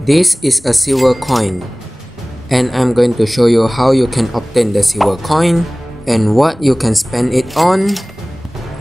This is a silver coin and I'm going to show you how you can obtain the silver coin and what you can spend it on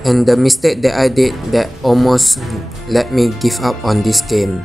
and the mistake that I did that almost let me give up on this game.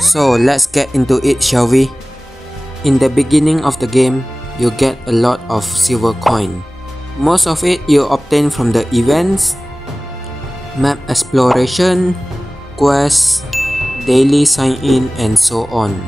So let's get into it shall we? In the beginning of the game, you get a lot of silver coin. Most of it you obtain from the events, map exploration, quests, daily sign in and so on.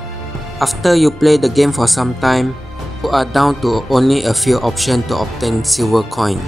After you play the game for some time, you are down to only a few options to obtain silver coin,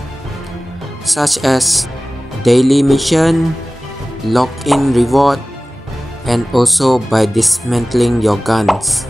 such as daily mission, login reward, and also by dismantling your guns.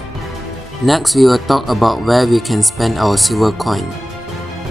Next, we will talk about where we can spend our silver coin.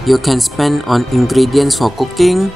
You can spend on ingredients for cooking,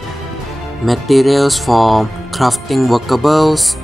materials for crafting workables,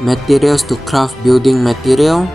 materials to craft building material,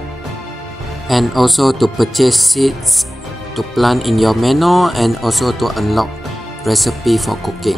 and also to purchase seeds to plant in your manor and also to unlock recipe for cooking.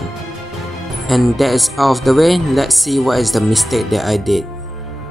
And that is out of the way, let's see what is the mistake that I did.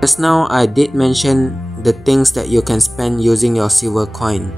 Just now I did mention the things that you can spend using your silver coin.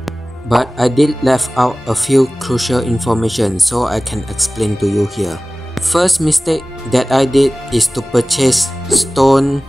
But I did left out a few crucial information so I can explain to you here. First mistake that I did is to purchase stone,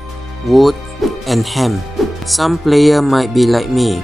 wood, and ham. Some player might be like me,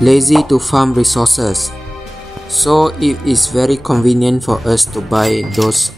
lazy to farm resources. So it is very convenient for us to buy those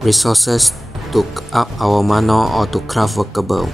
resources to up our manor or to craft workable.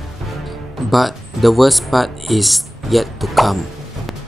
But the worst part is yet to come.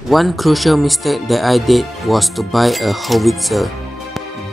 One crucial mistake that I did was to buy a howitzer.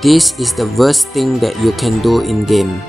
This is the worst thing that you can do in game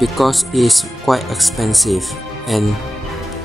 because it is quite expensive and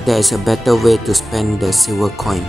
there is a better way to spend the silver coin.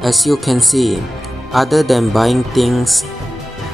As you can see, other than buying things,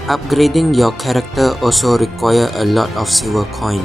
upgrading your character also require a lot of silver coin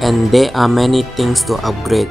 and there are many things to upgrade.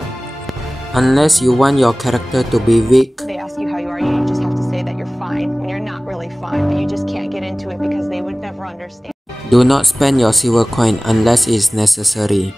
Unless you want your character to be weak, they ask you how you are, you just have to say that you're fine when you're not really fine, but you just can't get into it because they would never understand. Do not spend your silver coin unless it is necessary.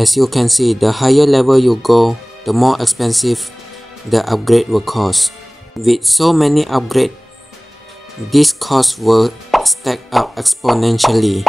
As you can see, the higher level you go, the more expensive the upgrade will cost. With so many upgrades, this cost will stack up exponentially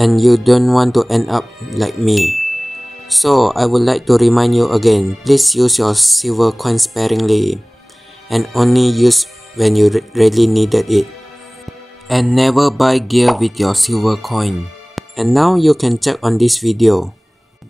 and you don't want to end up like me. So I would like to remind you again, please use your silver coin sparingly and only use when you really needed it. And never buy gear with your silver coin. And now you can check on this video.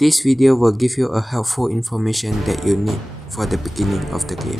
This video will give you a helpful information that you need for the beginning of the game.